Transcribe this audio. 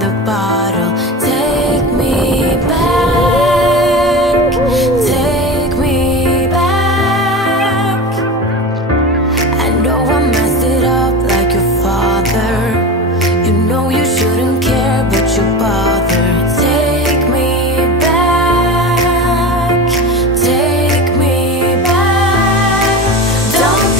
the bar.